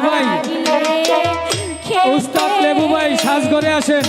ভাই। উস্তাদ লেবু ভাই সাজ করে আসেন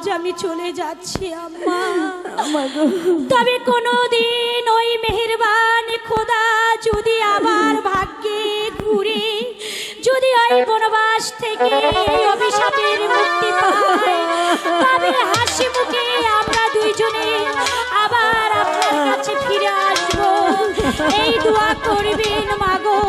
আজ আমি চলে যাচ্ছি আম্মা। তবে কোনোদিন ওই মেহেরবান খোদা যদি আবার ভাগ্যে ঘুরে যদি ওই বনবাস থেকে অভিশাপের মুক্তি পায় তবে হাসি মুখে আমরা দুইজনে আবার আপনার কাছে ফিরে আসব। এই দোয়া করবেন মাগো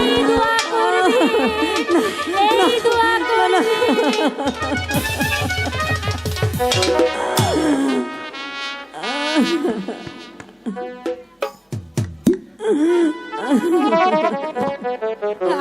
এই দোয়া করবেন। এই দোয়া করবেন।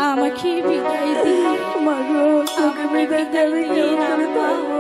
আমাকে বিদায় দিন। মাগো তোকে বিদায় দিন আমি পাবো